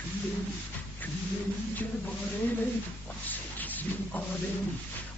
Küllerim, küllerim cevar eyledim Sekiz bin alem,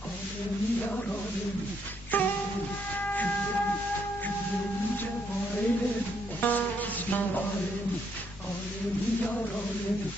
alem yar alem Küllerim, küllerim, küllerim cevar eyledim Sekiz bin alem, alem yar alem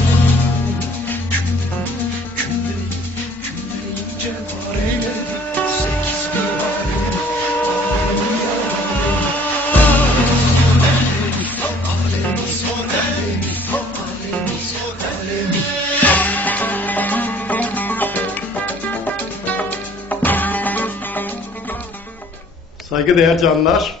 Saygıdeğer canlar,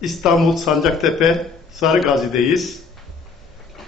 İstanbul Sancaktepe Sarı Gazi'deyiz.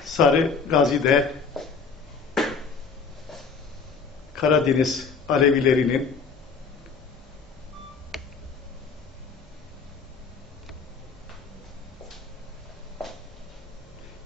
Sarı Gazi'de Karadeniz Alevilerinin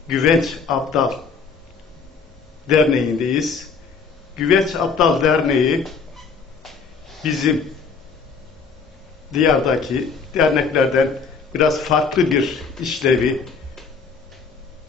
Güvenç Abdal Derneği'ndeyiz. Güvenç Abdal Derneği bizim diyardaki derneklerden biraz farklı bir işlevi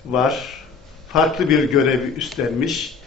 var. Farklı bir görevi üstlenmiş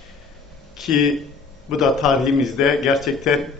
ki bu da tarihimizde gerçekten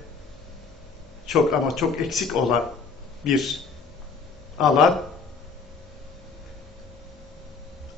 çok ama çok eksik olan bir alan.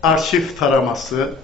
Arşiv taraması,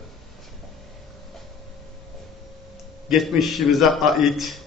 geçmişimize ait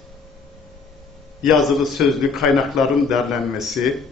yazılı sözlü kaynakların derlenmesi,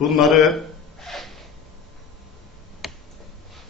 bunları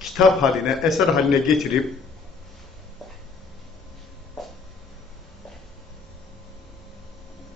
kitap haline, eser haline getirip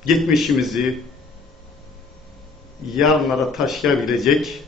geçmişimizi yarınlara taşıyabilecek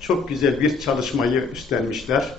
çok güzel bir çalışmayı üstlenmişler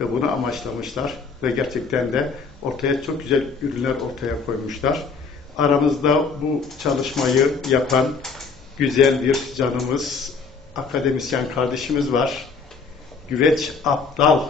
ve bunu amaçlamışlar ve gerçekten de ortaya çok güzel ürünler ortaya koymuşlar. Aramızda bu çalışmayı yapan güzel bir canımız, akademisyen kardeşimiz var. Güveç Aptal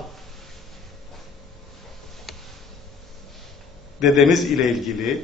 dedemiz ile ilgili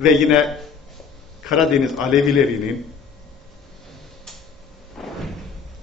ve yine Karadeniz Alevilerinin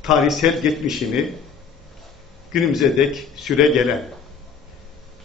tarihsel geçmişini günümüze dek süre gelen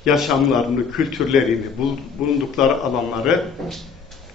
yaşamlarını, kültürlerini, bul- bulundukları alanları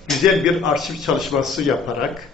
güzel bir arşiv çalışması yaparak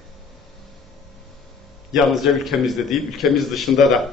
yalnızca ülkemizde değil, ülkemiz dışında da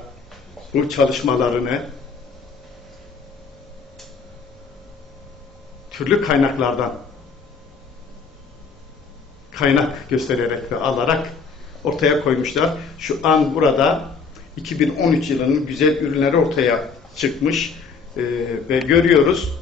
bu çalışmalarını türlü kaynaklardan kaynak göstererek ve alarak ortaya koymuşlar. Şu an burada 2013 yılının güzel ürünleri ortaya çıkmış Ee, ve görüyoruz.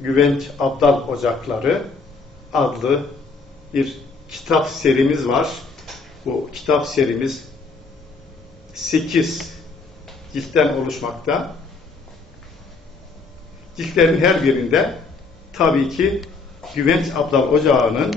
Güvenç Abdal Ocakları adlı bir kitap serimiz var. Bu kitap serimiz 8 ciltten oluşmakta. Ciltlerin her birinde tabii ki Güvenç Abdal Ocağı'nın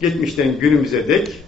geçmişten günümüze dek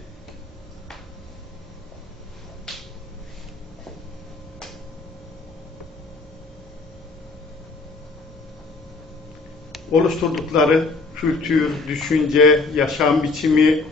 oluşturdukları kültür, düşünce, yaşam biçimi,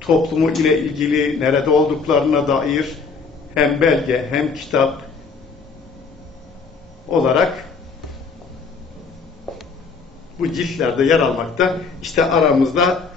toplumu ile ilgili nerede olduklarına dair hem belge hem kitap olarak bu ciltlerde yer almakta. İşte aramızda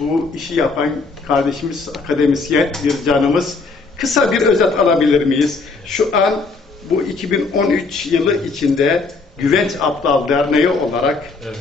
bu işi yapan kardeşimiz, akademisyen bir canımız. Kısa bir özet alabilir miyiz? Şu an bu 2013 yılı içinde Güvenç Aptal Derneği olarak Evet.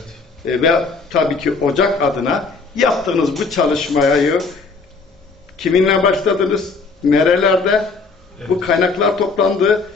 e, ve tabii ki Ocak adına yaptığınız bu çalışmayı kiminle başladınız? Nerelerde bu Evet. kaynaklar toplandı?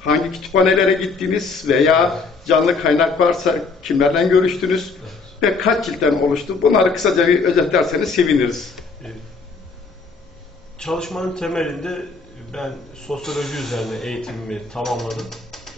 Hangi kütüphanelere gittiniz veya canlı kaynak varsa kimlerle görüştünüz? Ve kaç ciltten oluştu? Bunları kısaca bir özetlerseniz seviniriz. Ee, Çalışmanın temelinde ben sosyoloji üzerine eğitimimi tamamladım.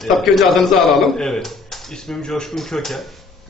Tabii ki önce adınızı alalım. Evet. İsmim Coşkun Köken.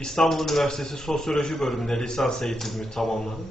İstanbul Üniversitesi Sosyoloji bölümünde lisans eğitimimi tamamladım.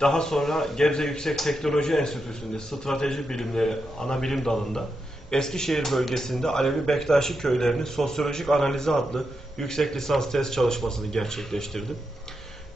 Daha sonra Gebze Yüksek Teknoloji Enstitüsü'nde strateji bilimleri ana bilim dalında Eskişehir bölgesinde Alevi Bektaşi köylerinin sosyolojik analizi adlı yüksek lisans tez çalışmasını gerçekleştirdim.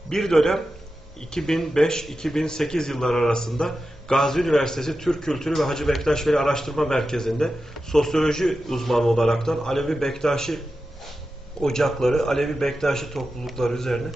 Bir dönem 2005-2008 yılları arasında Gazi Üniversitesi Türk Kültürü ve Hacı Bektaş Veli Araştırma Merkezi'nde sosyoloji uzmanı olaraktan Alevi Bektaşi ocakları, Alevi Bektaşi toplulukları üzerine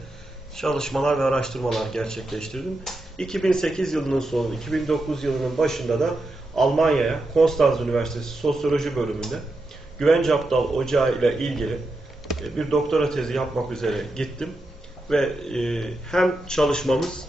çalışmalar ve araştırmalar gerçekleştirdim. 2008 yılının sonu, 2009 yılının başında da Almanya'ya Konstanz Üniversitesi Sosyoloji bölümünde Güvence Aptal Ocağı ile ilgili e, bir doktora tezi yapmak üzere gittim ve e, hem çalışmamız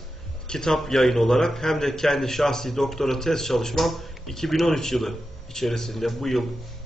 kitap yayın olarak hem de kendi şahsi doktora tez çalışmam 2013 yılı içerisinde bu yıl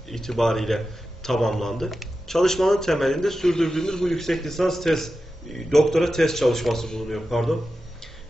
itibariyle tamamlandı. Çalışmanın temelinde sürdürdüğümüz bu yüksek lisans tez, e, doktora tez çalışması bulunuyor pardon.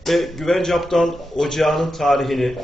Ve Güvence Aptal Ocağı'nın tarihini,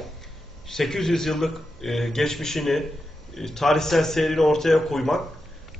800 yıllık e, geçmişini, e, tarihsel seyrini ortaya koymak,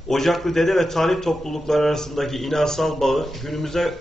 Ocaklı Dede ve tarih toplulukları arasındaki inansal bağı günümüze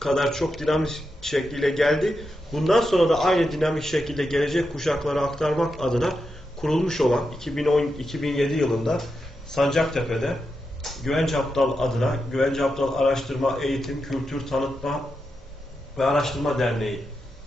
kadar çok dinamik şekliyle geldi. Bundan sonra da aynı dinamik şekilde gelecek kuşaklara aktarmak adına kurulmuş olan 2010-2007 yılında Sancaktepe'de Güvence Aptal adına Güvence Aptal Araştırma, Eğitim, Kültür, Tanıtma ve Araştırma Derneği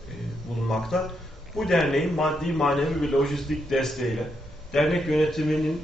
e, bulunmakta. Bu derneğin maddi, manevi ve lojistik desteğiyle dernek yönetiminin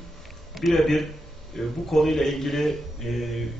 birebir e, bu konuyla ilgili e,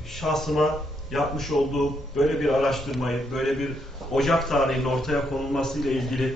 şahsıma yapmış olduğu böyle bir araştırmayı, böyle bir Ocak tarihinin ortaya konulması ile ilgili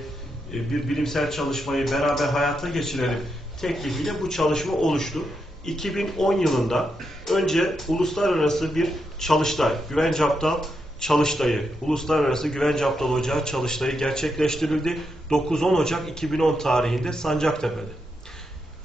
e, bir bilimsel çalışmayı beraber hayata geçirelim teklifiyle bu çalışma oluştu. 2010 yılında önce uluslararası bir çalıştay, Güvence Aptal Çalıştayı, Uluslararası Güvence Aptal Ocağı Çalıştayı gerçekleştirildi. 9-10 Ocak 2010 tarihinde Sancaktepe'de.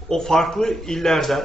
O farklı illerden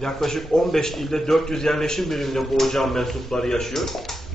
yaklaşık 15 ilde 400 yerleşim biriminde bu ocağın mensupları yaşıyor.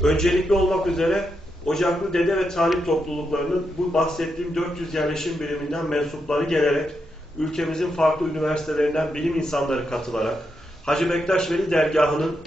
Öncelikli olmak üzere Ocaklı Dede ve Talip topluluklarının bu bahsettiğim 400 yerleşim biriminden mensupları gelerek ülkemizin farklı üniversitelerinden bilim insanları katılarak Hacı Bektaş Veli Dergahı'nın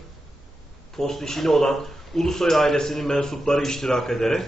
postişini olan Ulusoy ailesinin mensupları iştirak ederek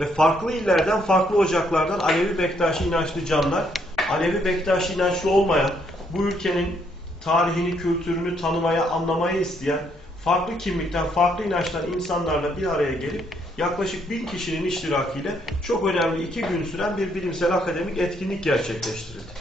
ve farklı illerden, farklı ocaklardan Alevi Bektaşi inançlı canlar, Alevi Bektaşi inançlı olmayan, bu ülkenin tarihini, kültürünü tanımaya, anlamaya isteyen, farklı kimlikten, farklı inançtan insanlarla bir araya gelip yaklaşık bin kişinin iştirakiyle çok önemli iki gün süren bir bilimsel akademik etkinlik gerçekleştirildi.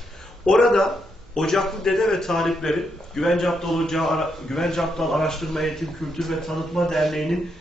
Orada Ocaklı Dede ve Talipleri Güvence Aptal Ocağı, Güvence Aptal Araştırma Eğitim Kültür ve Tanıtma Derneği'nin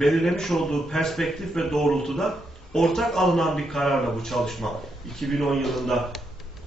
belirlemiş olduğu perspektif ve doğrultuda ortak alınan bir kararla bu çalışma 2010 yılında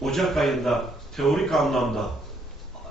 Ocak ayında teorik anlamda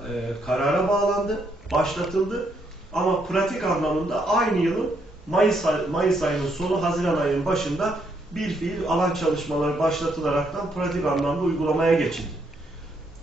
e, karara bağlandı, başlatıldı. Ama pratik anlamında aynı yılın Mayıs, ay- Mayıs ayının sonu, Haziran ayının başında bir fiil alan çalışmaları başlatılaraktan pratik anlamda uygulamaya geçildi.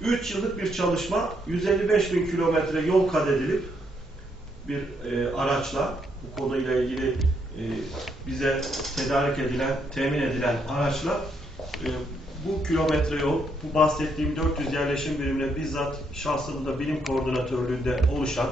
3 yıllık bir çalışma, 155 bin kilometre yol kat edilip bir e, araçla, bu konuyla ilgili e, bize tedarik edilen, temin edilen araçla e, bu kilometre yol, bu bahsettiğim 400 yerleşim birimine bizzat şahsımda bilim koordinatörlüğünde oluşan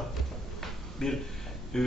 bir e,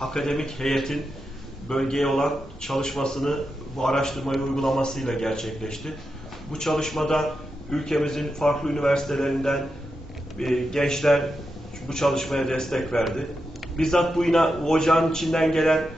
akademik heyetin bölgeye olan çalışmasını bu araştırmayı uygulamasıyla gerçekleşti. Bu çalışmada ülkemizin farklı üniversitelerinden e, gençler bu çalışmaya destek verdi. Bizzat bu, ina, bu ocağın içinden gelen,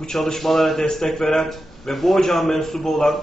bu çalışmalara destek veren ve bu ocağın mensubu olan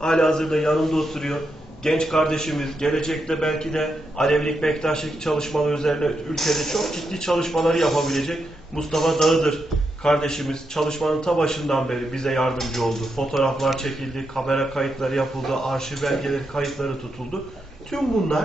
hala hazırda yanımda oturuyor. Genç kardeşimiz gelecekte belki de Alevilik Bektaşlık çalışmaları üzerine ülkede çok ciddi çalışmaları yapabilecek Mustafa Dağıdır kardeşimiz çalışmanın ta başından beri bize yardımcı oldu. Fotoğraflar çekildi, kamera kayıtları yapıldı, arşiv belgeleri kayıtları tutuldu. Tüm bunlar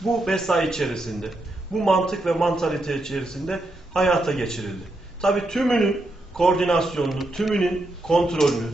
bu mesai içerisinde, bu mantık ve mantalite içerisinde hayata geçirildi. Tabii tümünün koordinasyonunu, tümünün kontrolünü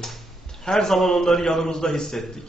her zaman onları yanımızda hissettik.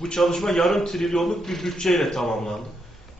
Bu çalışma yarım trilyonluk bir bütçeyle tamamlandı.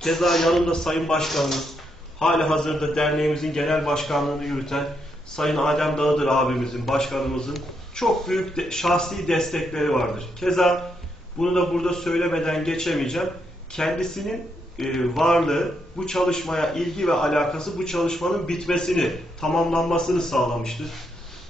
Keza yanımda Sayın Başkanımız, hali hazırda derneğimizin genel başkanlığını yürüten Sayın Adem Dağıdır abimizin, başkanımızın çok büyük de, şahsi destekleri vardır. Keza bunu da burada söylemeden geçemeyeceğim. Kendisinin e, varlığı bu çalışmaya ilgi ve alakası bu çalışmanın bitmesini, tamamlanmasını sağlamıştır.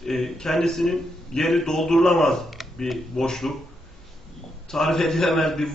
E, kendisinin yeri doldurulamaz bir boşluk, tarif edilemez bir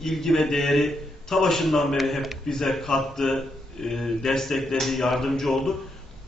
ilgi ve değeri ta başından beri hep bize kattı, e, destekledi, yardımcı oldu.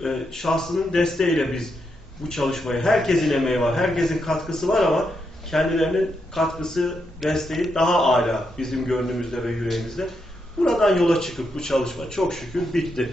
E, şahsının desteğiyle biz bu çalışmayı, herkesin emeği var, herkesin katkısı var ama kendilerinin katkısı, desteği daha âlâ bizim gönlümüzde ve yüreğimizde. Buradan yola çıkıp bu çalışma çok şükür bitti.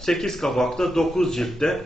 8 kapakta 9 ciltte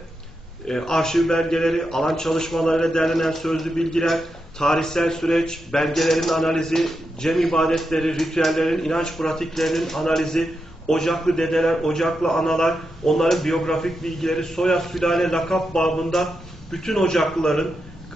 e, arşiv belgeleri, alan çalışmalarıyla derlenen sözlü bilgiler, tarihsel süreç, belgelerin analizi, cem ibadetleri, ritüellerin, inanç pratiklerinin analizi, ocaklı dedeler, ocaklı analar, onların biyografik bilgileri, soyad, sülale, lakap babında bütün ocaklıların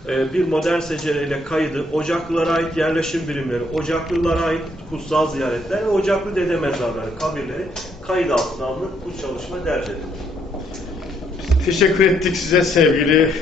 e, bir modern secereyle kaydı, Ocaklılara ait yerleşim birimleri, Ocaklılara ait kutsal ziyaretler ve Ocaklı dede mezarları, kabirleri kayıt altına alınıp bu çalışma derc edildi. Teşekkür ettik size sevgili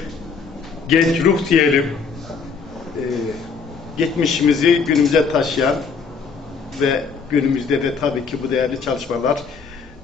genç ruh diyelim. Ee, geçmişimizi günümüze taşıyan ve günümüzde de tabii ki bu değerli çalışmalar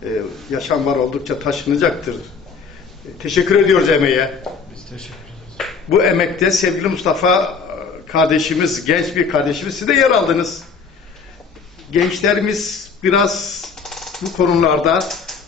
e, yaşam var oldukça taşınacaktır. E, teşekkür ediyoruz emeğe. Biz teşekkür ederiz. Bu emekte sevgili Mustafa e, kardeşimiz, genç bir kardeşimiz, siz de yer aldınız. Gençlerimiz biraz bu konularda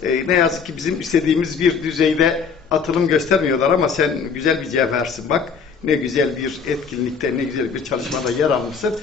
e, ne yazık ki bizim istediğimiz bir düzeyde atılım göstermiyorlar ama sen güzel bir cevhersin bak. Ne güzel bir etkinlikte, ne güzel bir çalışmada yer almışsın.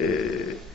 E,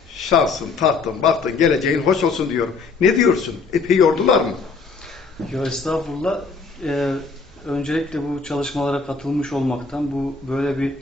şansın, tahtın, bahtın, geleceğin hoş olsun diyorum. Ne diyorsun? Epey yordular mı? Yo estağfurullah. Ee, öncelikle bu çalışmalara katılmış olmaktan, bu böyle bir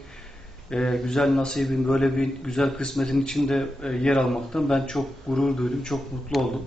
e, güzel nasibin, böyle bir güzel kısmetin içinde e, yer almaktan ben çok gurur duydum, çok mutlu oldum.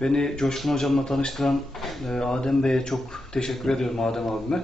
Beni Coşkun Hocam'la tanıştıran e, Adem Bey'e çok teşekkür ediyorum Adem abime.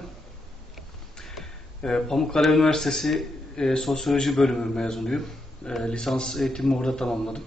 E, Pamukkale Üniversitesi e, Sosyoloji bölümü mezunuyum. E, lisans eğitimimi orada tamamladım.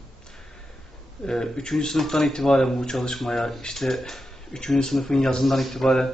Ee, Üçüncü sınıftan itibaren bu çalışmaya, işte üçüncü sınıfın yazından itibaren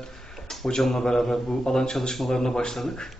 hocamla beraber bu alan çalışmalarına başladık.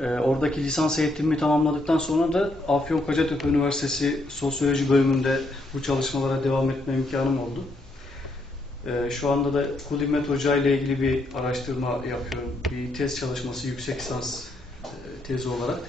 Ee, Oradaki lisans eğitimimi tamamladıktan sonra da Afyonkarahisar Üniversitesi Sosyoloji bölümünde bu çalışmalara devam etme imkanım oldu. Ee, Şu anda da Kulimet Hoca ile ilgili bir araştırma yapıyorum. Bir tez çalışması, yüksek lisans e, tezi olarak.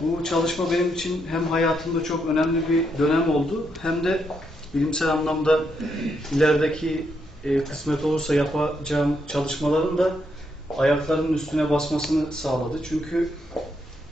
Bu çalışma benim için hem hayatımda çok önemli bir dönem oldu hem de bilimsel anlamda ilerideki e, kısmet olursa yapacağım çalışmaların da ayaklarının üstüne basmasını sağladı. Çünkü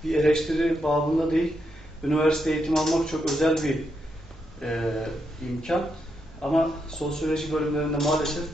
bir eleştiri babında değil, üniversite eğitimi almak çok özel bir e, imkan. Ama sosyoloji bölümlerinde maalesef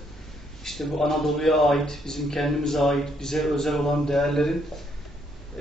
işte bu Anadolu'ya ait, bizim kendimize ait, bize özel olan değerlerin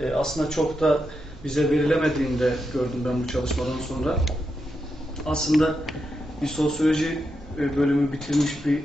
e, aslında çok da bize verilemediğini de gördüm ben bu çalışmadan sonra. Aslında bir sosyoloji e, bölümü bitirmiş bir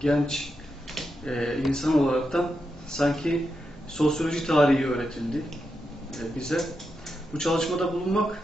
genç e, insan olaraktan sanki sosyoloji tarihi öğretildi e, bize. Bu çalışmada bulunmak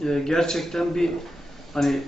e, gerçekten bir hani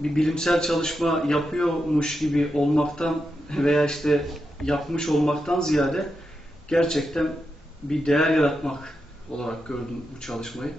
bir bilimsel çalışma yapıyormuş gibi olmaktan veya işte yapmış olmaktan ziyade gerçekten bir değer yaratmak olarak gördüm bu çalışmayı.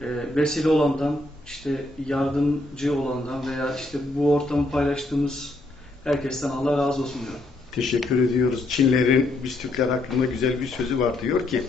E, vesile olandan, işte yardımcı olandan veya işte bu ortamı paylaştığımız herkesten Allah razı olsun diyorum. Teşekkür ediyoruz. Çinlerin biz Türkler hakkında güzel bir sözü var diyor ki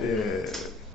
e,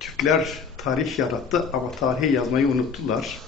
Türkler tarih yarattı ama tarihi yazmayı unuttular.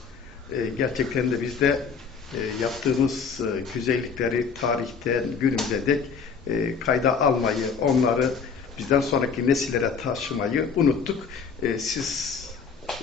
E, gerçekten de biz de e, yaptığımız e, güzellikleri tarihten günümüze dek e, kayda almayı, onları bizden sonraki nesillere taşımayı unuttuk. E, siz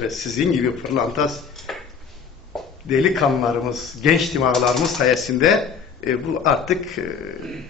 ve sizin gibi pırlantaz delikanlılarımız, genç dimağlarımız sayesinde e, bu artık e,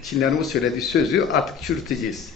Çinlerin bu söylediği sözü artık çürüteceğiz.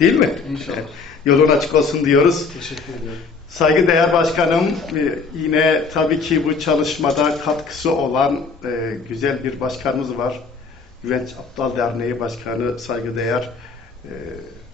Değil mi? İnşallah. E, Yolun açık olsun diyoruz. Teşekkür ediyorum. Saygıdeğer başkanım e, yine tabii ki bu çalışmada katkısı olan e, güzel bir başkanımız var. Güvenç Aptal Derneği Başkanı saygıdeğer e,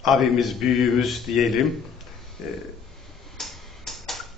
abimiz, büyüğümüz diyelim.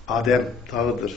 Adem Tağıdır.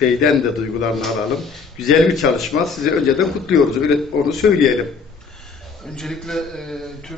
Bey'den de duygularını alalım. Güzel bir çalışma. Sizi önceden kutluyoruz. Öyle onu söyleyelim. Öncelikle e, tüm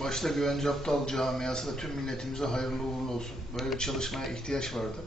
başta Güvence Aptal camiası ve tüm milletimize hayırlı uğurlu olsun. Böyle bir çalışmaya ihtiyaç vardı.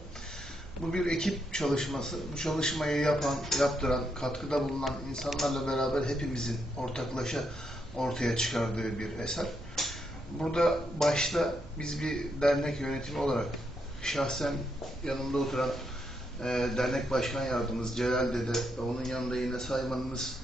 Bu bir ekip çalışması. Bu çalışmayı yapan, yaptıran, katkıda bulunan insanlarla beraber hepimizin ortaklaşa ortaya çıkardığı bir eser. Burada başta biz bir dernek yönetimi olarak şahsen yanımda oturan e, dernek başkan yardımcımız Celal Dede onun yanında yine saymanımız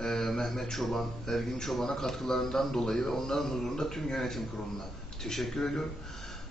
e, Mehmet Çoban, Ergin Çoban'a katkılarından dolayı ve onların huzurunda tüm yönetim kuruluna teşekkür ediyorum.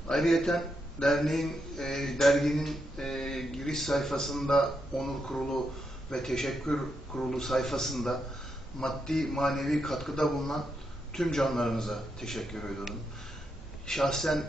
Ayrıyeten derneğin, e, derginin e, giriş sayfasında onur kurulu ve teşekkür kurulu sayfasında maddi manevi katkıda bulunan tüm canlarımıza teşekkür ediyorum. Şahsen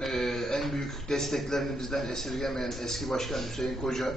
e, en büyük desteklerini bizden esirgemeyen eski başkan Hüseyin Koca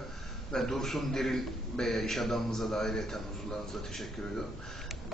ve Dursun Diril Bey'e, iş adamımıza da ayrıyeten huzurlarınıza teşekkür ediyorum.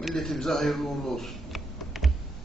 Milletimize hayırlı uğurlu olsun.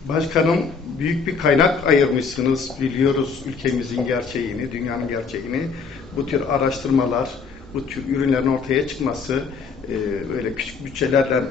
Başkanım büyük bir kaynak ayırmışsınız. Biliyoruz ülkemizin gerçeğini, dünyanın gerçeğini. Bu tür araştırmalar, bu tür ürünlerin ortaya çıkması e, öyle küçük bütçelerden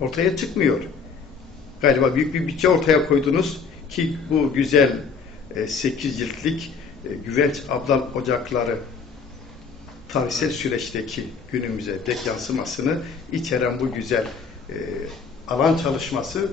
ortaya çıkmıyor. Galiba büyük bir bütçe ortaya koydunuz ki bu güzel e, 8 ciltlik e, güvenç abdal ocakları tarihsel süreçteki günümüze dek yansımasını içeren bu güzel e, alan çalışması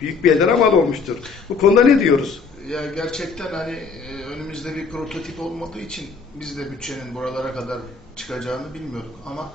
büyük bir elden mal olmuştur. Bu konuda ne diyoruz? Ya gerçekten hani e, önümüzde bir prototip olmadığı için biz de bütçenin buralara kadar çıkacağını bilmiyorduk ama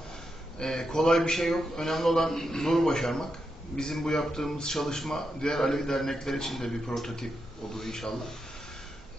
e, kolay bir şey yok. Önemli olan zoru başarmak. Bizim bu yaptığımız çalışma diğer Alevi dernekler için de bir prototip olur inşallah.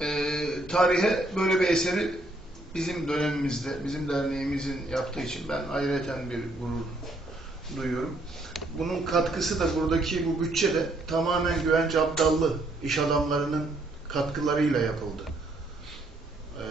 E, tarihe böyle bir eseri bizim dönemimizde, bizim derneğimizin yaptığı için ben ayrıyeten bir gurur duyuyorum. Bunun katkısı da buradaki bu bütçe de tamamen Güvenç Abdallı iş adamlarının katkılarıyla yapıldı. Ee,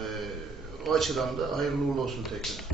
o açıdan da hayırlı uğurlu olsun tekrar.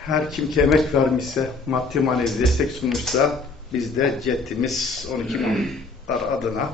Her kim ki emek vermişse, maddi manevi destek sunmuşsa biz de ceddimiz 12 Mumlar adına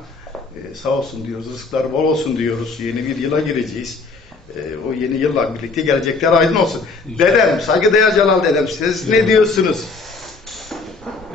e, sağ olsun diyoruz, rızıklar bol olsun diyoruz. Yeni bir yıla gireceğiz. E, o yeni yılla birlikte gelecekler aydın olsun. Dedem, saygıdeğer Celal dedem siz ne diyorsunuz?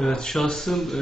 Evet şahsım e,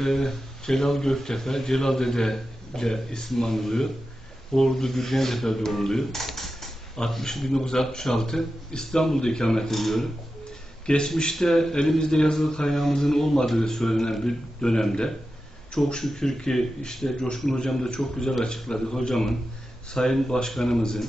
Celal Göktepe, Celal Dede ile isim anılıyor. Ordu Gürgentepe doğumluyum. 60 1966 İstanbul'da ikamet ediyorum. Geçmişte elimizde yazılı kaynağımızın olmadığı söylenen bir dönemde çok şükür ki işte Coşkun Hocam da çok güzel açıkladı. Hocamın, Sayın Başkanımızın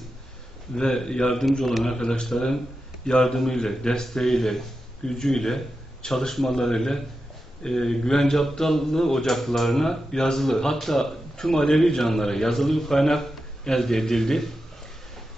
ve yardımcı olan arkadaşların yardımıyla, desteğiyle, gücüyle, çalışmalarıyla e, Güvence Abdallı ocaklarına yazılı hatta tüm Alevi canlara yazılı bir kaynak elde edildi.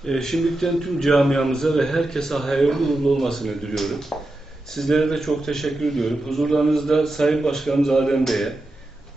E, şimdiden tüm camiamıza ve herkese hayırlı uğurlu olmasını diliyorum. Sizlere de çok teşekkür ediyorum. Huzurlarınızda Sayın Başkanımız Adem Bey'e,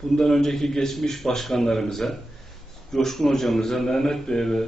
bundan önceki geçmiş başkanlarımıza, Coşkun Hocamıza, Mehmet Bey'e ve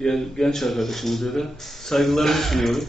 diğer genç arkadaşımıza da saygılarımı sunuyorum.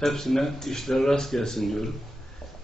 Hepsine işler rast gelsin diyorum.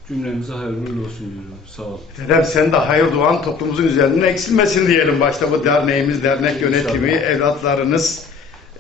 Cümlemize hayırlı olsun diyorum. Sağ olun. Dedem sen de hayır duan toplumumuzun üzerinden eksilmesin diyelim. Başta bu derneğimiz, dernek yönetimi, İnşallah. evlatlarınız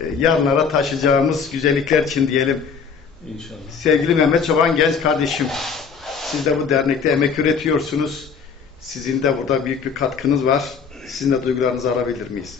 e, yarınlara taşıyacağımız güzellikler için diyelim. İnşallah. Sevgili Mehmet Çoban genç kardeşim, siz de bu dernekte emek üretiyorsunuz. Sizin de burada büyük bir katkınız var. Sizin de duygularınızı alabilir miyiz?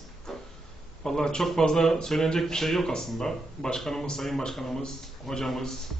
Vallahi çok fazla söylenecek bir şey yok aslında. Başkanımız, sayın başkanımız, hocamız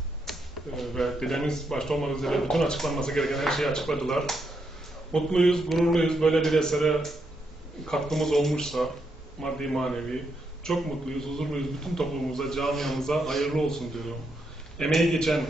e, ve dedemiz başta olmak üzere bütün açıklanması gereken her şeyi açıkladılar. Mutluyuz, gururluyuz. Böyle bir esere katkımız olmuşsa maddi manevi çok mutluyuz, huzurluyuz. Bütün toplumumuza, camiamıza hayırlı olsun diyorum. Emeği geçen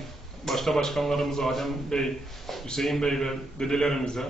başta başkanlarımıza Adem Bey, Hüseyin Bey ve dedelerimize,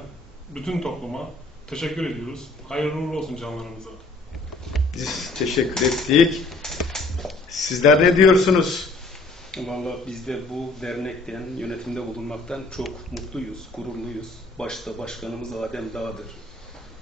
bütün topluma teşekkür ediyoruz. Hayırlı uğurlu olsun canlarımıza. Biz teşekkür ettik. Sizler ne diyorsunuz? Valla biz de bu dernekten, yönetimde bulunmaktan çok mutluyuz, gururluyuz. Başta başkanımız Adem Dağ'dır.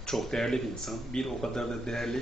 Çok değerli bir insan. Bir o kadar da değerli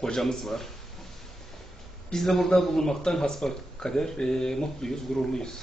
hocamız var. Biz de burada bulunmaktan hasbelkader e, mutluyuz, gururluyuz.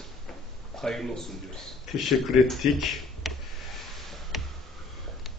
Hayırlı olsun diyoruz. Teşekkür ettik.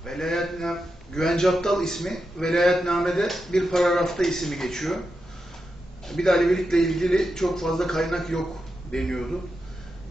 Velayetname, Güvence Aptal ismi velayetnamede bir paragrafta ismi geçiyor. Bir de Alevilikle ilgili çok fazla kaynak yok deniyordu.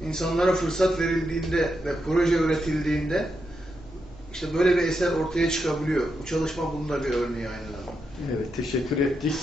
İnsanlara fırsat verildiğinde ve proje üretildiğinde işte böyle bir eser ortaya çıkabiliyor. Bu çalışma bunun da bir örneği aynı zamanda. Evet, teşekkür ettik.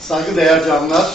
Saygıdeğer canlar,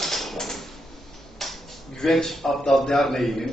Güvenç Abdal Derneği'nin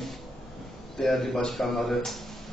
değerli başkanları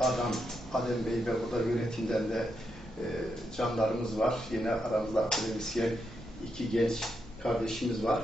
Adam, Adem Bey ve burada yönetimden de e, canlarımız var. Yine aramızda akademisyen iki genç kardeşimiz var.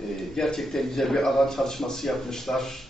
E, gerçekten güzel bir alan çalışması yapmışlar.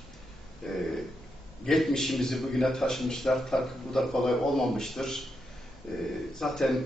E, geçmişimizi bugüne taşımışlar. Tabii bu da kolay olmamıştır. E, zaten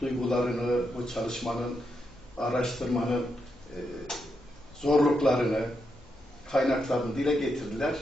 duygularını, bu çalışmanın, araştırmanın e, zorluklarını, kaynaklarını dile getirdiler.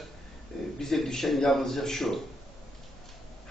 E, bize düşen yalnızca şu,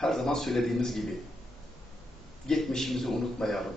her zaman söylediğimiz gibi, geçmişimizi unutmayalım.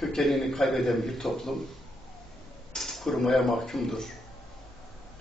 Kökenini kaybeden bir toplum kurumaya mahkumdur.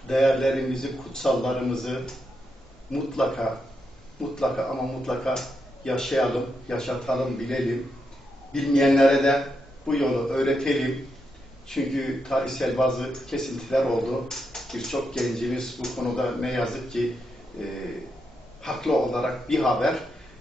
Değerlerimizi, kutsallarımızı mutlaka, mutlaka ama mutlaka yaşayalım, yaşatalım, bilelim. Bilmeyenlere de bu yolu öğretelim. Çünkü tarihsel bazı kesintiler oldu. Birçok gencimiz bu konuda ne yazık ki e, haklı olarak bir haber.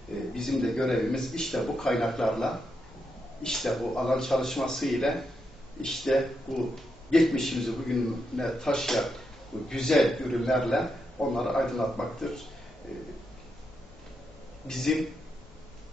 E, bizim de görevimiz işte bu kaynaklarla, işte bu alan çalışması ile, işte bu geçmişimizi bugüne taşıyan bu güzel ürünlerle onları aydınlatmaktır. E, bizim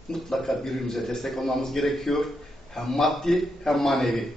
mutlaka birbirimize destek olmamız gerekiyor. Hem maddi hem manevi.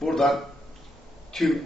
Buradan tüm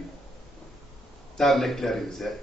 derneklerimize,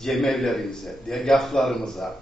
cemevlerimize, dergahlarımıza,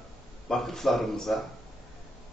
vakıflarımıza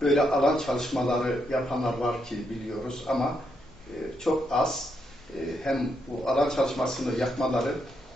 böyle alan çalışmaları yapanlar var ki biliyoruz ama e, çok az e, hem bu alan çalışmasını yapmaları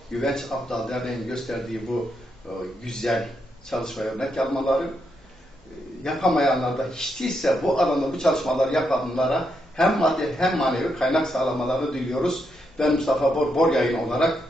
Güvenç Abdal Derneği'nin gösterdiği bu e, güzel çalışmaya örnek almaları e, yapamayanlar da hiç değilse bu alanda bu çalışmaları yapanlara hem maddi hem manevi kaynak sağlamalarını diliyoruz. Ben Mustafa Bor, Bor yayın olarak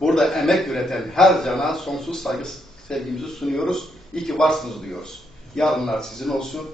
burada emek üreten her cana sonsuz saygı sevgimizi sunuyoruz. İyi ki varsınız diyoruz. Yarınlar sizin olsun.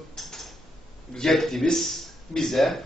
Ceddimiz bize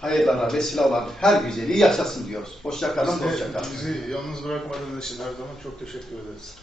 hayırlara vesile olan her güzelliği yaşasın diyoruz. Hoşça kalın, Bizi, hoşça kalın. bizi yalnız bırakmadığınız için her zaman çok teşekkür ederiz.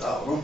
Sağ olun.